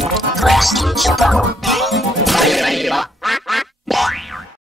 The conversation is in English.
Prestige Power